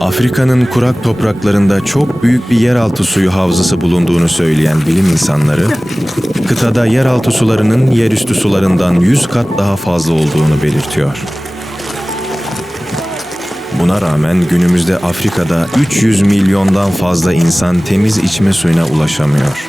Afrika'nın kurak topraklarında çok büyük bir yeraltı suyu havzası bulunduğunu söyleyen bilim insanları, kıtada yeraltı sularının yerüstü sularından 100 kat daha fazla olduğunu belirtiyor. Buna rağmen günümüzde Afrika'da 300 milyondan fazla insan temiz içme suyuna ulaşamıyor.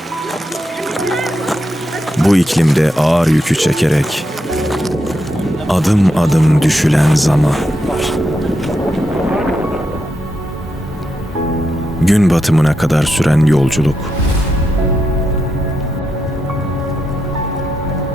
Bu iklimde ağır yükü çekerek adım adım düşülen zaman. Gün batımına kadar süren yolculuk.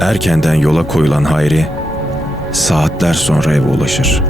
Erkenden yola koyulan Hayri saatler sonra eve ulaşır.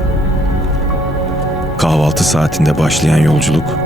Kahvaltı saatinde başlayan yolculuk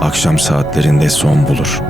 akşam saatlerinde son bulur.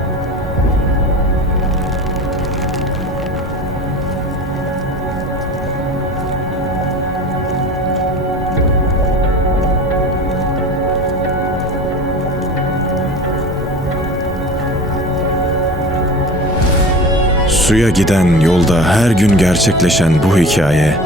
Suya giden yolda her gün gerçekleşen bu hikaye,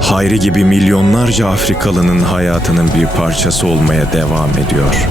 Hayri gibi milyonlarca Afrikalının hayatının bir parçası olmaya devam ediyor.